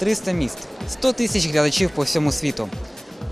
300 міст, 100 тисяч глядачів по всьому світу.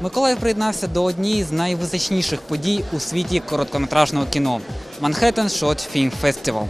Миколаїв приєднався до однієї з найвизначніших подій у світі короткометражного кіно Manhattan Short Film Festival.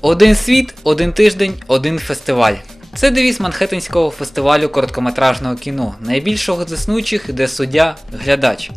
Один світ, один тиждень, один фестиваль. Це девіз Манхеттенського фестивалю короткометражного кіно, найбільшого з існуючих, де суддя глядач.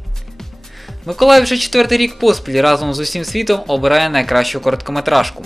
Миколаїв вже четвертий рік поспіль разом з усім світом обирає найкращу короткометражку.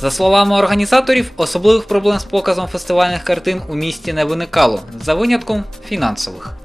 За словами організаторів, особливих проблем з показом фестивальних картин у місті не виникало, за винятком фінансових.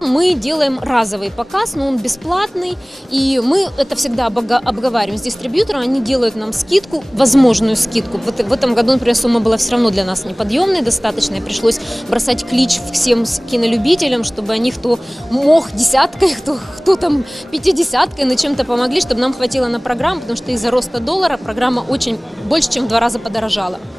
Мы делаем разовый показ, но он бесплатный, и мы это всегда обога- обговариваем с дистрибьютором, они делают нам скидку, возможную скидку. В, эт- в этом году, например, сумма была все равно для нас неподъемной, достаточной, пришлось бросать клич всем с- кинолюбителям, чтобы они, кто мог десяткой, кто, кто там пятидесяткой, на чем-то помогли, чтобы нам хватило на программу, потому что из-за роста доллара программа очень больше, чем в два раза подорожала.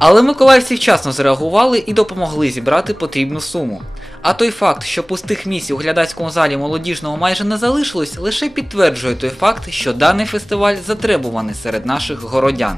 Але миколаївці вчасно зреагували і допомогли зібрати потрібну суму. А той факт, що пустих місць у глядацькому залі молодіжного майже не залишилось, лише підтверджує той факт, що даний фестиваль затребуваний серед наших городян.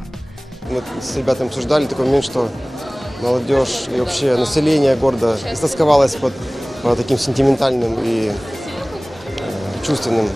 Мы с ребятами обсуждали такой момент, что молодежь и вообще население города истосковалось под, по таким сентиментальным и э, чувственным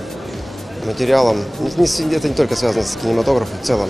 материалам. Не- не с- это не только связано с кинематографом в целом,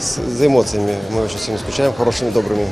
с- за эмоциями мы очень сильно скучаем, хорошими, добрыми.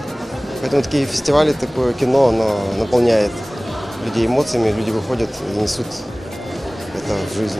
Поэтому такие фестивали, такое кино, оно наполняет людей эмоциями, люди выходят и несут это в жизнь.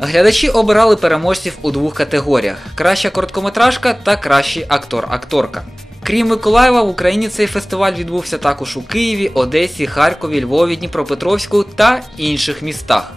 Глядачі обирали переможців у двох категоріях: краща короткометражка та кращий актор-акторка. Крім Миколаєва, в Україні цей фестиваль відбувся також у Києві, Одесі, Харкові, Львові, Дніпропетровську та інших містах.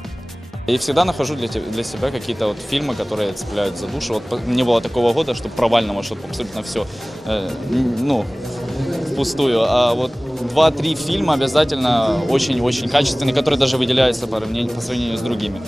И всегда нахожу для, те- для себя какие-то вот фильмы, которые цепляют за душу. Вот по- не было такого года, чтобы провального, чтобы абсолютно все, ну, впустую. А вот два-три фильма обязательно очень-очень качественные, которые даже выделяются по, равнению- по сравнению с другими.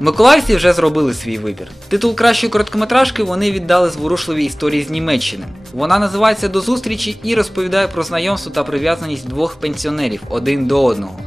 Миколаївці вже зробили свій вибір. Титул кращої короткометражки вони віддали зворушливій історії з Німеччини. Вона називається До зустрічі і розповідає про знайомство та прив'язаність двох пенсіонерів один до одного.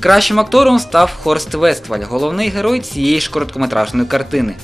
Кращим актором став Хорст Вестваль, головний герой цієї ж короткометражної картини.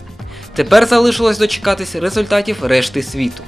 Тепер залишилось дочекатись результатів решти світу.